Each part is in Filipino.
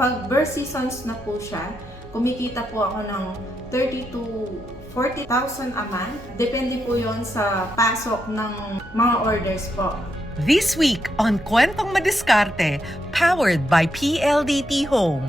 pag birth seasons na po siya, kumikita po ako ng 30 to 40,000 a month. Depende po yon sa pasok ng mga orders po. This week on Kwentong Madiskarte, powered by PLDT Home.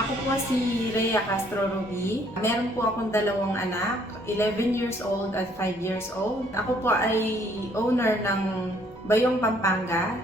Ako po si Rhea Castro Ruby. Meron po akong dalawang anak, 11 years old at 5 years old. Ako po ay owner ng Bayong Pampanga.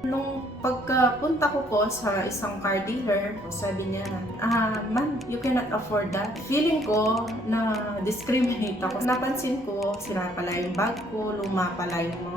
Nung pagkapunta ko po sa isang car dealer, sabi niya, ah, ma'am, you cannot afford that. Feeling ko na discriminate ako. Napansin ko, sira pala yung bag ko, luma pala yung,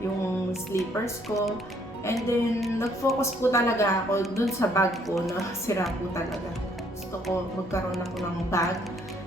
yung slippers ko. And then, nag-focus po talaga ako dun sa bag ko na sira po talaga. Gusto ko magkaroon ako ng bag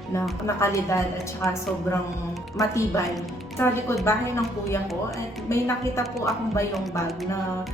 na nakalidad at saka sobrang matibay. Sa likod bahay ng kuya ko at may nakita po akong bayong bag na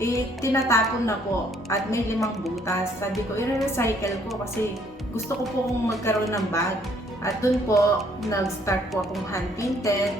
eh, tinatapon na po at may limang butas. Sabi ko, i-recycle ko kasi gusto ko po kung magkaroon ng bag. At dun po, nag-start po akong hand-painted.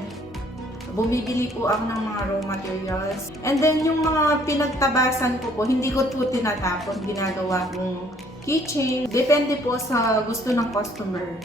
Bumibili po ako ng mga raw materials. And then yung mga pinagtabasan ko po, hindi ko po tinatapon. Ginagawa kong keychain. Depende po sa gusto ng customer.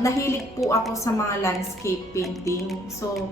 Nahilig po ako sa mga landscape painting. So,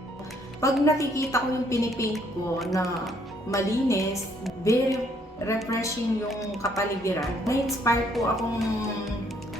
pag nakikita ko yung pinipaint ko na malinis, very refreshing yung kapaligiran. Na-inspire po akong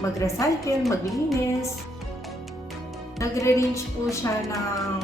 mag-recycle, maglinis. Nagre-range po siya ng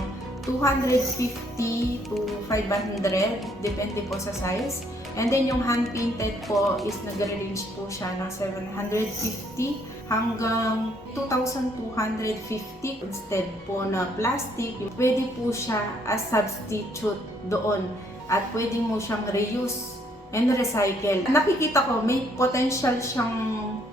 250 to 500, depende po sa size. And then yung hand-painted po is nagre-range po siya ng 750 hanggang 2,250 instead po na plastic. Pwede po siya as substitute doon at pwede mo siyang reuse and recycle. Nakikita ko may potential siyang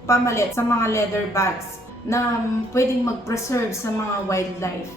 pamalit sa mga leather bags na pwedeng mag-preserve sa mga wildlife.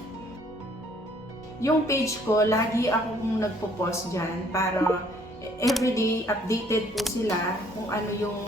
Yung page ko, lagi akong nagpo-post dyan para everyday updated po sila kung ano yung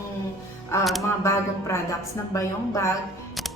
ah, mga bagong products ng Bayong Bag.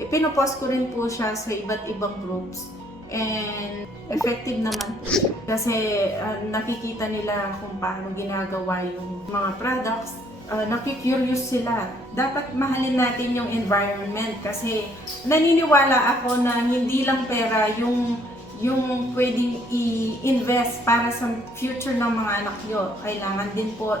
E, pinopost ko rin po siya sa iba't ibang groups. And effective naman po siya. Kasi ah, nakikita nila kung paano ginagawa yung mga products. Uh, nakikurious sila. Dapat mahalin natin yung environment kasi naniniwala ako na hindi lang pera yung yung pwedeng i-invest para sa future ng mga anak nyo. Kailangan din po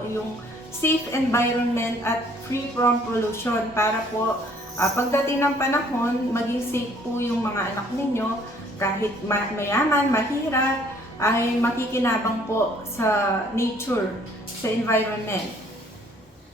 yung safe environment at free from pollution para po ah, pagdating ng panahon, maging safe po yung mga anak ninyo kahit ma- mayaman, mahirap, ay makikinabang po sa nature, sa environment.